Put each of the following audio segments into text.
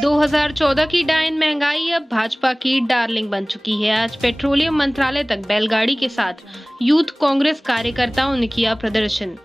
2014 की डायन महँगाई अब भाजपा की डार्लिंग बन चुकी है। आज पेट्रोलियम मंत्रालय तक बैलगाड़ी के साथ यूथ कांग्रेस कार्यकर्ताओं ने किया प्रदर्शन।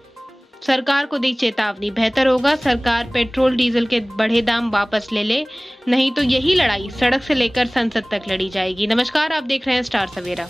सरकार को दी चेतावनी, बेहतर होगा सरकार पेट्रोल, डीजल के बढ़े दाम वापस ले ले, नहीं तो यही लड़ाई सड़क से लेकर संसद तक लड़ी जाएगी। नमस्कार, आप देख रहे हैं स्टार सवेरा।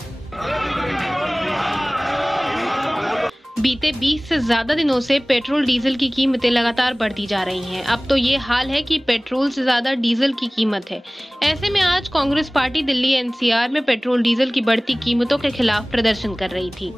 बीते 20 से ज़्यादा दिनों से पेट्रोल डीजल की कीमतें लगातार बढ़ती जा रही हैं। अब तो ये हाल है कि पेट्रोल से ज़्यादा डीजल की कीमत है। ऐसे में आज कांग्रेस पार्टी दिल्ली एनसीआर में पेट्रोल डीजल की बढ़ती कीमतों के खिलाफ प्रदर्शन कर रही थी।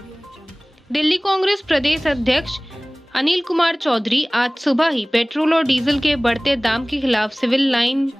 दिल्ली कांग्रेस प्रदेश अध्यक्ष अनिल कुमार चौधरी आज सुबह ही पेट्रोल और डीजल के बढ़ते दाम के खिलाफ सिविल लाइन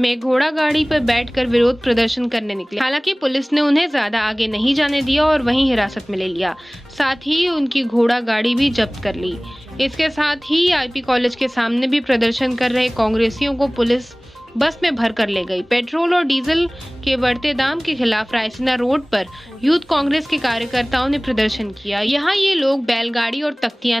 में घोड़ा गाड़ी पर बैठकर विरोध प्रदर्शन करने निकले। हालाँकि पुलिस ने उन्हें ज़्यादा आगे नहीं जाने दिया और वहीं हिरासत में ले लिया। साथ ही उनकी घोड़ा गाड़ी भी जब्त कर ली। इसके साथ ही आईपी कॉलेज के सामने भी प्रदर्शन कर रहे कांग्रेसियों को पुलिस बस में भर कर ले गई। पेट्रोल और डीजल के बढ़ते दाम के खिलाफ रायसीना रोड पर यूथ कांग्रेस के कार्यकर्ताओं ने प्रदर्शन किया। यहाँ ये लोग बैलगाड़ी और तख्तियाँ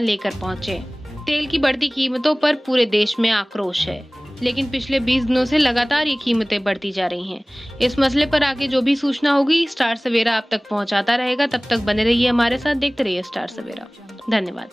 लेकर पहुँचे। तेल की बढ़ती कीमतों पर पूरे देश में आक्रोश है। लेकिन पिछले 20 दिनों से लगातार ये कीमतें बढ़ती जा रही हैं। इस मसले पर आगे जो भी सूचना होगी, स्टार सवेरा आप तक पहुंचाता रहेगा। तब तक बने रहिए हमारे साथ, देखते रहिए स्टार सवेरा। धन्यवाद।